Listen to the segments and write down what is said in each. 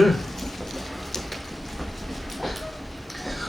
오늘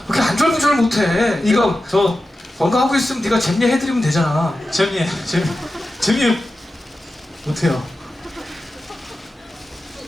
그렇게 안절부절 못해 이거 저 건강하고 있으면 네가 잼예 해드리면 되잖아 재미 재미 재미 못해요.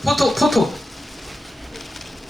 포토 포토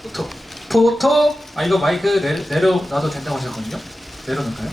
포토 포토 아 이거 마이크 내, 내려놔도 된다고 하셨거든요. 내려놓을까요?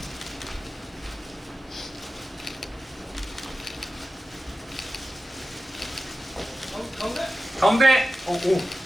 가운데 가운데 오, 오.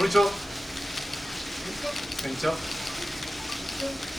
오른쪽 왼쪽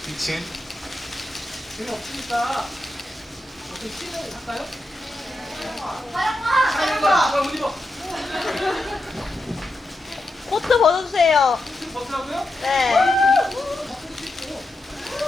2층 재미 없으니까 어떻게 쉬는 할까요? 사랑과 사랑과 옷 입어 코트 벗어주세요. 지금 벗으라고요? 네.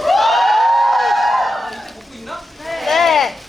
아, 이제 벗고 있나? 네.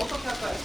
어떻게 할까요?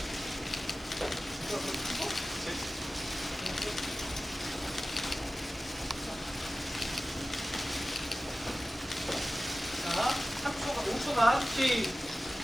자, 3초가, 5초만 혹시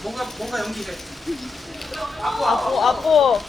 뭔가 뭔가 연기돼. 아고 아뽀, 아뽀.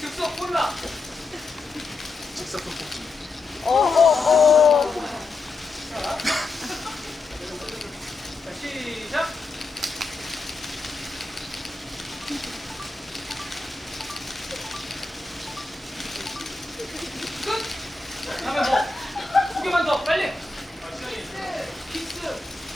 즉석 콜라. 즉석 떡볶이 어, 어, 어. 자,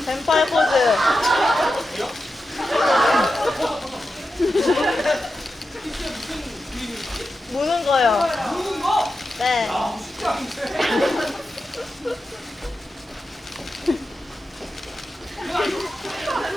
뱀파이어 포즈. 무는 거요. 무는 거. 네. 아.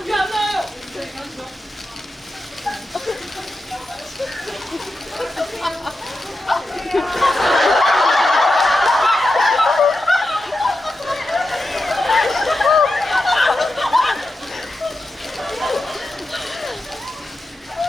이게 안 나와요.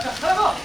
자, 하나 더.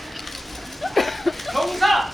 경사.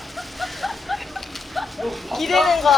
거?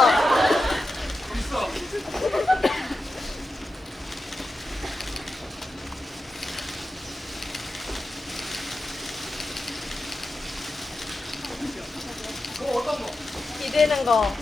기대는 거.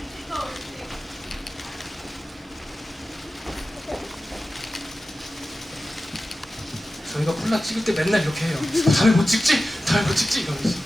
저희가 콜라 찍을 때 맨날 이렇게 해요. 다음에 못 찍지? 다음에 못 찍지? 이러면서.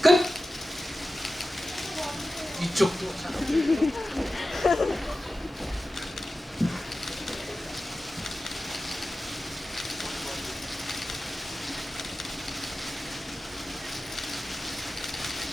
끝! 이쪽도. 자.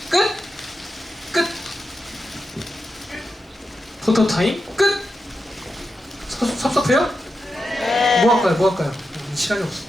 끝! 끝! 포토 타임 끝! 섭- 섭섭해요? 네. 뭐 할까요? 뭐 할까요? 음, 시간이 없어.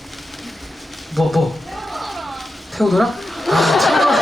뭐, 뭐? 태우더라? 아, 태우더라.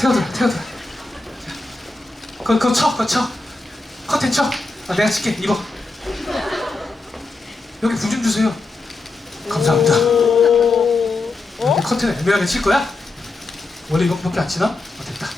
태우더라. 자, 그거, 그거 쳐, 그거 쳐. 커튼 쳐. 아, 내가 칠게, 입어. 여기 불좀 주세요. 감사합니다. 오. 어? 커튼 애매하게 칠 거야? 원래 이것밖에 안 치나? 어, 됐다.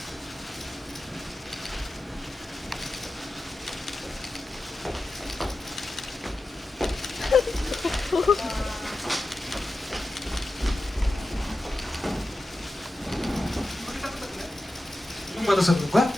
받아서 그런 거야?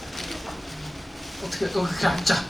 어떻게, 어, 그렇게 앉자.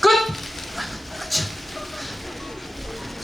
끝!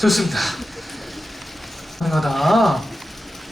좋습니다. 가능하다.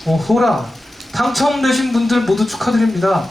오호라. 당첨되신 분들 모두 축하드립니다.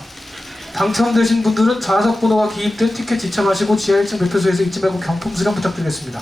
당첨되신 분들은 좌석 번호가 기입된 티켓 지참하시고 지하 1층 매표소에서 잊지 말고 경품 수령 부탁드리겠습니다.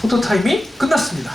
포토 타임이 끝났습니다.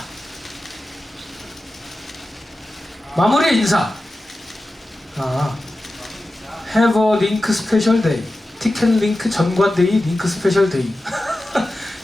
마무리 인사. 아, have a link special day. 티켓 링크 전관 데이 링크 스페셜 데이.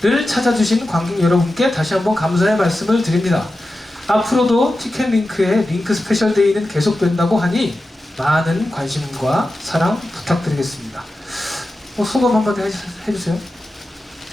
를 찾아주신 관객 여러분께 다시 한번 감사의 말씀을 드립니다. 앞으로도 티켓 링크의 링크 스페셜 데이는 계속된다고 하니 많은 관심과 사랑 부탁드리겠습니다. 뭐 소감 한마디 해- 해주세요.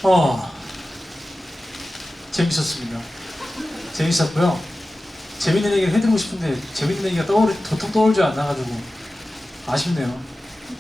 어 재밌었습니다. 재밌었고요. 재밌는 얘기를 해드리고 싶은데 재밌는 얘기가 떠오르 도통 떠오르지 않아가지고 아쉽네요.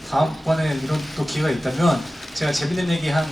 다음번에 이런 또 기회가 있다면 제가 재밌는 얘기 한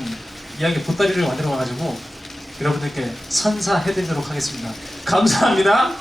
이야기 보따리를 만들어 와가지고 여러분들께 선사해드리도록 하겠습니다. 감사합니다.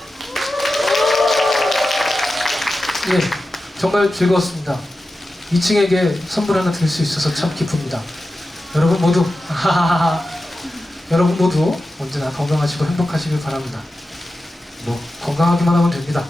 예, 정말 즐거웠습니다. 2층에게 선물 하나 드릴 수 있어서 참 기쁩니다. 여러분 모두 하하하하. 여러분 모두 언제나 건강하시고 행복하시길 바랍니다. 뭐 건강하기만 하면 됩니다.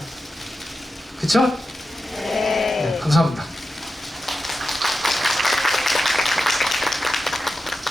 그쵸? 네, 감사합니다.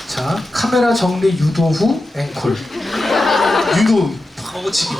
자, 카메라 정리 유도 후 앵콜. 유도 파고치기.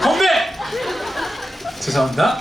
건배! 죄송합니다.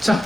자,